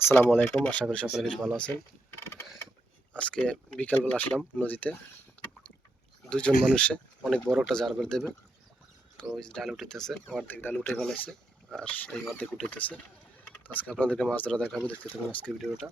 আসসালামু আলাইকুম আশা করি সকলে বেশ ভালো আছেন। আজকে বিকালবেলা আসলাম নদীতে। দুইজন মানুষে, অনেক বড় একটা জারবার দেবে। তো ওই ডাল উঠেতেছে অর্ধেক ডাল উঠে ফেলাইছে, আর এই অর্ধেক উঠেতেছে আজকে আপনাদেরকে মাছ ধরা দেখাবো, দেখতে থাকুন আজকে ভিডিওটা।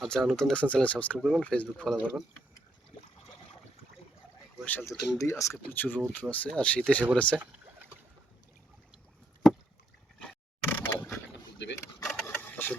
আর যারা নতুন দেখছেন, চ্যানেল সাবস্ক্রাইব করবেন ফেসবুক ফলো করবেন। বরিশাল তো নদী, আজকে প্রচুর রৌদ্র আছে, আর শীত এসে পড়েছে।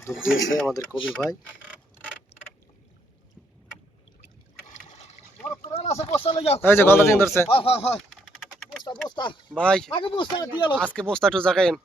দুধ দিয়েছে আমাদের কবির ভাই। এই যে গলদা চিং ধরছে। ভাই আজকে বস্তা একটু জাগাইন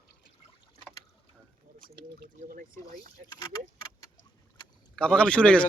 কাপা শুরু হয়ে গেছে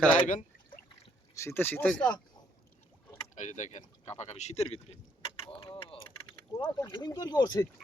শীতে শীতে। এই যে দেখেন কাপাকাপি শীতের ভিতরে।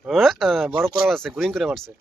হ্যাঁ, হ্যাঁ, বড় কোরাল আছে গ্রিন করে মারছে।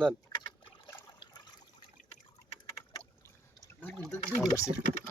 নেন।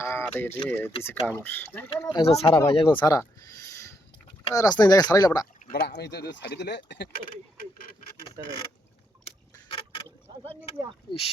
আরে রে দিছে কামড়। একজন সারা ভাই একজন সারা রাস্তায় জায়গায় সারাইলা বড়া। বড়া আমি তো ছাড়ি দিলে। ইস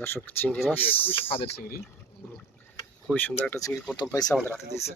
দর্শক চিংড়ি মাছ। চিংড়ি। খুবই সুন্দর একটা চিংড়ি প্রথম পাইছে আমাদের হাতে দিয়েছে।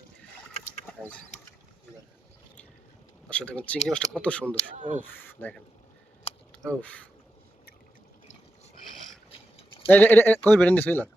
আসলে দেখুন চিংড়ি মাছটা কত সুন্দর। ওফ দেখেন। ওফ কই বেরেন দিস হইলাম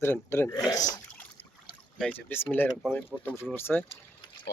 ধরেন ধরেন এই যে বিসমিল্লাহির রহমানির রহিম প্রথম শুরু করছে।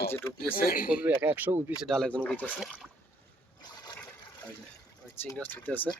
এই যে ডুব দিয়েছে করবে একা একশো ডাল একজন চিংড়ি মাছ আছে।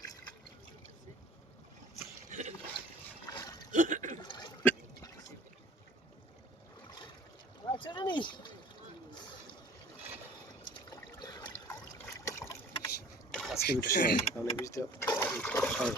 আজকে ভিডিও শেষ হবে তাহলে বুঝতে সবাই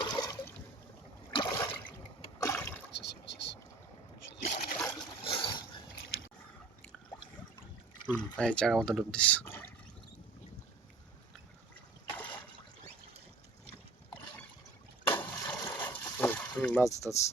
হুম এই জায়গা মতো ডুব দিস। মাছ দিতেছে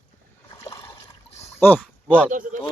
ও বল। ও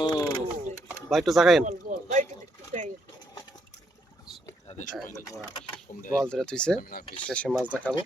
বাইটু জাগাইন কম দেয়। বল ধরে তুইছে শেষে মাছ দেখাবো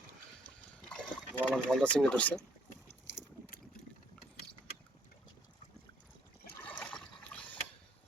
বল আর চিংড়ি ধরছে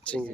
চিংড়ি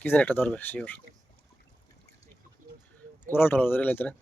কি জানি একটা ধরবে শিওর কোরাল টরাল ধরে লাইতে রে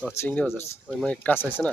ও চিংড়ি বাজার ওই মানে কাছ আছে না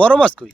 বড় মাছ কই?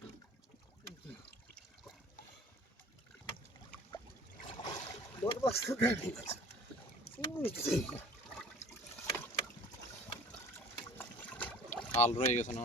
আল রয়ে গেছে না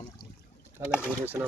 তাহলে ধরেছে না।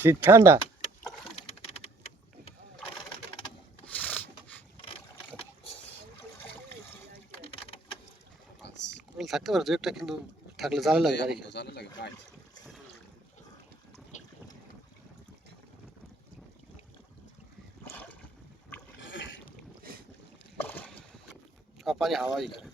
শীত ঠান্ডা? থাকতে পারে দু একটা কিন্তু থাকলে জালে লাগে গাড়ি জালে লাগে পানি হাওয়াই করে।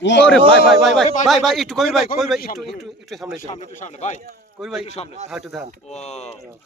কি ওরে ভাই ভাই ভাই ভাই ভাই ভাই একটু কবির ভাই কবির ভাই একটু একটু একটু সামনে সামনে একটু সামনে ভাই। কবির ভাই সামনে। হ্যাঁ একটু ধান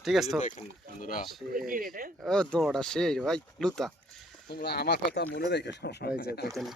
ঠিক আছে তো। ও দৌড়া সেই ভাই লুতা। তোমরা আমার কথা মনে রেখো। এই যে দেখেন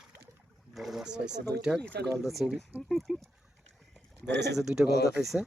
বড় মাছ পাইছে দুইটা গলদা চিংড়ি। বড় সাইজে দুইটা গলদা পাইছে।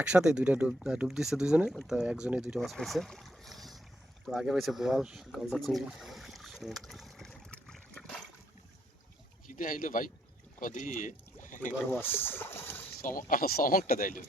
একসাথে দুইটা ডুব ডুব দিছে দুইজনে তো একজনে দুইটা মাছ পাইছে। তো আগে পাইছে বোয়াল গলদা চিংড়ি। দেখাইলো ভাই কদি চমকটা দেখাইলো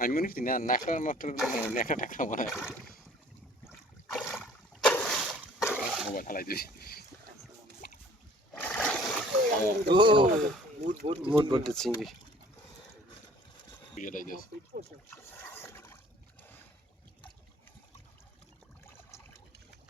আমি মনে করি না নাকড়ার মাত্র নেখা টাকড়া মনে হয়। মোবাইল ফালাই দিবি। বলতে চিংড়ি বিকেলাই দিয়েছে।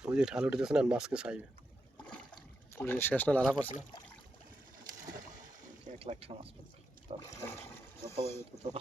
ওই যে ঢাল উঠে না মাছকে চাইবে। শেষ না লালা পারছে না। এক লাখ টাকা মাছ পাচ্ছে যত তত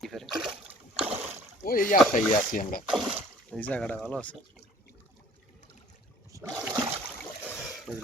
কি ফেরে ওই এই আশাই আছি আমরা। এই জায়গাটা ভালো আছে।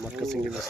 মটকা চিংড়ি মাছ।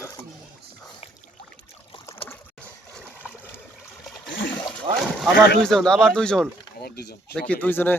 আবার দুইজন আবার দুইজন। আবার দুজন দেখি দুইজনে।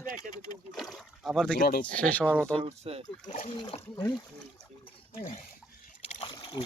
আবার দেখি। সেই সময় মতন।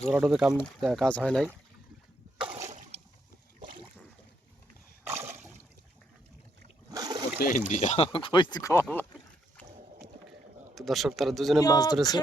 জোড়া ডুবে কাম কাজ হয় নাই। ইন্ডিয়া তো দর্শক তারা দুজনে মাছ ধরেছে।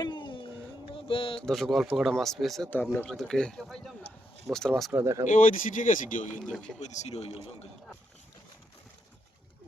দর্শক অল্প কটা মাছ পেয়েছে তো আপনি আপনাদেরকে বস্তার মাছ করে দেখাবো। ওই গিয়ে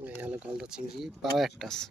ওই হলো গলদা চিংড়ি পাওয়া একটা আছে